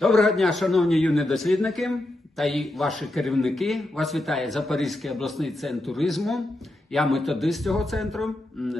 Доброго дня, шановні юні дослідники та й ваші керівники. Вас вітає Запорізький обласний центр туризму. Я методист цього центру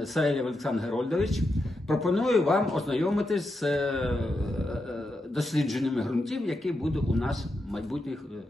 Саєлєв Олександр Герольдович. Пропоную вам ознайомитись з е, е, дослідженнями ґрунтів, які будуть у нас в майбутніх е,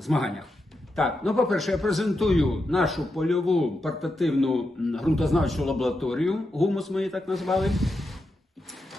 змаганнях. Так, ну по-перше, я презентую нашу польову портативну ґрунтознавчу лабораторію, гумус ми її так назвали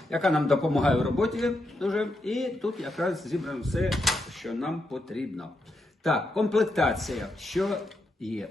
яка нам допомагає в роботі дуже. І тут якраз зібрано все, що нам потрібно. Так, комплектація. Що є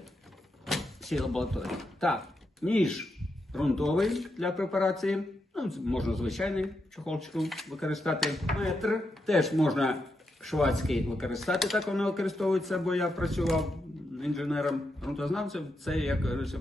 в цій лабораторії? Так, ніж ґрунтовий для препарації. Ну, можна звичайний чохолчику використати. Метр теж можна швадський використати, так воно використовується, бо я працював інженером ґрунтознавцем. Це як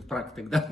практик. Да?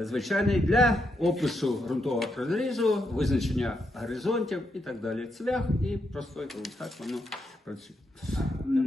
Звичайний для опису ґрунтового розрізу, визначення горизонтів і так далі. Цвях і простой ґрунт. Так воно працює.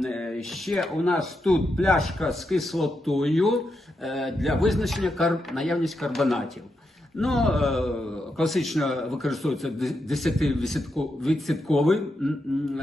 Е, Ще у нас тут пляшка з кислотою е, для визначення кар... наявність карбонатів. Ну, е, класично використовується 10-відсотковий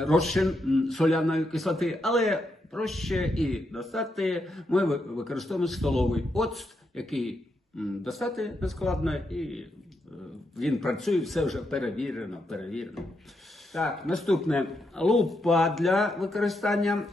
розчин соляної кислоти, але проще і достати. Ми використовуємо столовий оцт, який достати нескладно, і е, він працює, все вже перевірено, перевірено. Так, наступне лупа для використання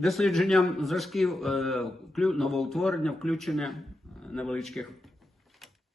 дослідження зразків е, новоутворення, включення е, невеличких.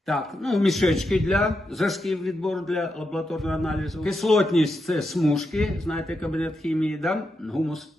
Так, ну мішечки для зразків відбору для лабораторного аналізу. Кислотність це смужки, знаєте, кабінет хімії, да? гумус,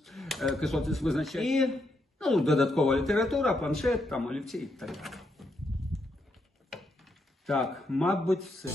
кислотність визначає. І ну, додаткова література, планшет, там олівці і так далі. Так, мабуть, все.